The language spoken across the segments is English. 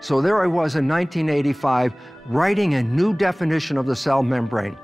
So there I was in 1985 writing a new definition of the cell membrane.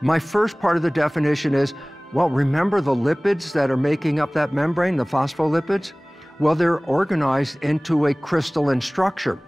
My first part of the definition is well, remember the lipids that are making up that membrane, the phospholipids? Well, they're organized into a crystalline structure.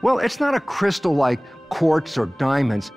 Well, it's not a crystal like quartz or diamonds.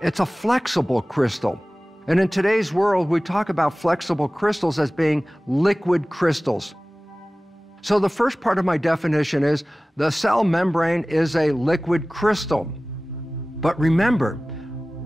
It's a flexible crystal. And in today's world, we talk about flexible crystals as being liquid crystals. So the first part of my definition is the cell membrane is a liquid crystal. But remember,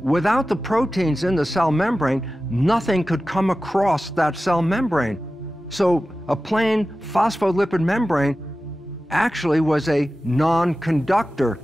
without the proteins in the cell membrane, nothing could come across that cell membrane. So a plain phospholipid membrane actually was a non-conductor.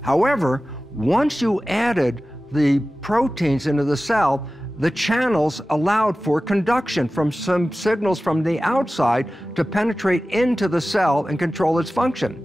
However, once you added the proteins into the cell, the channels allowed for conduction from some signals from the outside to penetrate into the cell and control its function.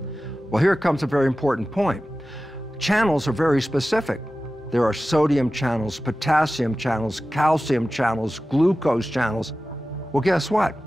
Well, here comes a very important point. Channels are very specific. There are sodium channels, potassium channels, calcium channels, glucose channels. Well, guess what?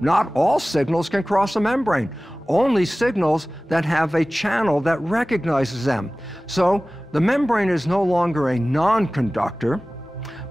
Not all signals can cross a membrane, only signals that have a channel that recognizes them. So the membrane is no longer a non-conductor,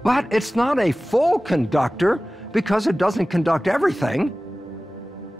but it's not a full conductor because it doesn't conduct everything.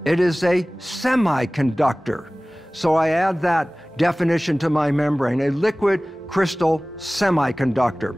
It is a semiconductor. So I add that definition to my membrane, a liquid crystal semiconductor.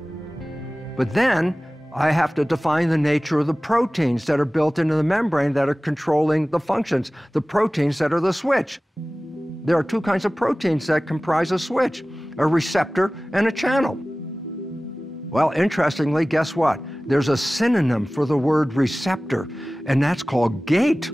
But then I have to define the nature of the proteins that are built into the membrane that are controlling the functions, the proteins that are the switch. There are two kinds of proteins that comprise a switch, a receptor and a channel. Well, interestingly, guess what? There's a synonym for the word receptor, and that's called gate.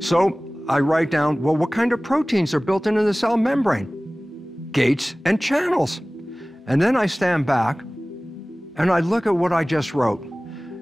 So I write down, well, what kind of proteins are built into the cell membrane? Gates and channels. And then I stand back and I look at what I just wrote.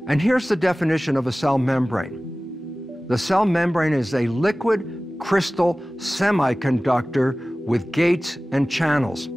And here's the definition of a cell membrane. The cell membrane is a liquid crystal semiconductor with gates and channels.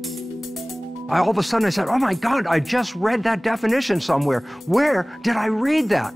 I, all of a sudden I said, oh my God, I just read that definition somewhere. Where did I read that?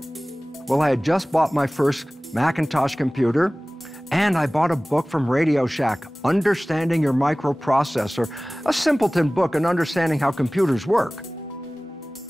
Well, I had just bought my first Macintosh computer and I bought a book from Radio Shack, Understanding Your Microprocessor, a simpleton book on understanding how computers work.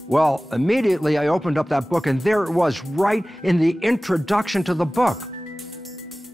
Well, immediately I opened up that book and there it was right in the introduction to the book.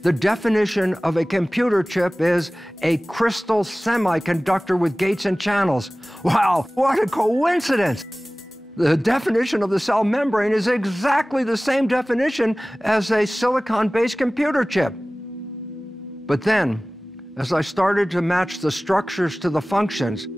The definition of a computer chip is a crystal semiconductor with gates and channels. Wow, what a coincidence! The definition of the cell membrane is exactly the same definition as a silicon-based computer chip. But then, as I started to match the structures to the functions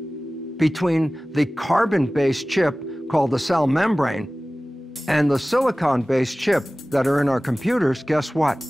between the carbon-based chip called the cell membrane and the silicon-based chip that are in our computers, guess what?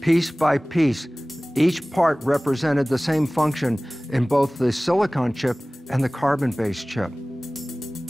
Piece by piece. Each part represented the same function in both the silicon chip and the carbon-based chip.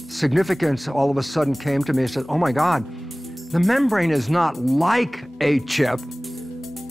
Significance all of a sudden came to me and said, oh my God, the membrane is not like a chip.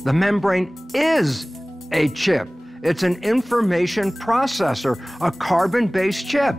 The membrane is a chip. It's an information processor, a carbon-based chip.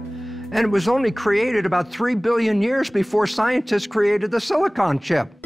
And it was only created about 3 billion years before scientists created the silicon chip.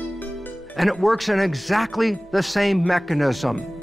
And it works in exactly the same mechanism.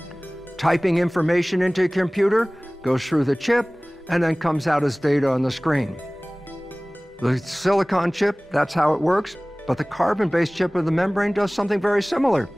Typing information into a computer goes through the chip and then comes out as data on the screen. The silicon chip, that's how it works, but the carbon-based chip of the membrane does something very similar.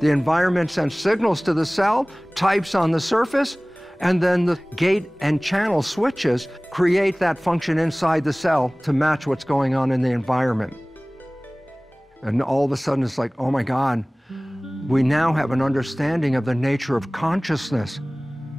The environment sends signals to the cell, types on the surface, and then the gate and channel switches create that function inside the cell to match what's going on in the environment. And all of a sudden it's like, oh my God, we now have an understanding of the nature of consciousness.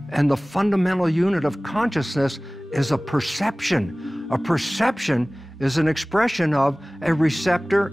And the fundamental unit of consciousness is a perception. A perception is an expression of a receptor,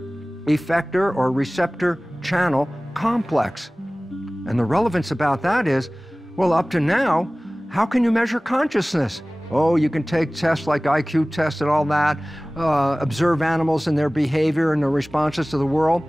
effector, or receptor channel complex. And the relevance about that is, well, up to now, how can you measure consciousness? Oh, you can take tests like IQ tests and all that, uh, observe animals and their behavior and their responses to the world.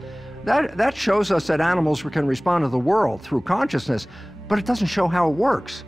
That, that shows us that animals can respond to the world through consciousness, but it doesn't show how it works.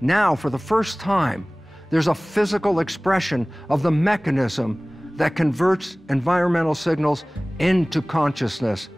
Now, for the first time, there's a physical expression of the mechanism that converts environmental signals into consciousness.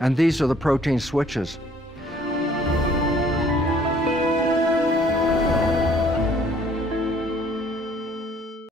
And these are the protein switches.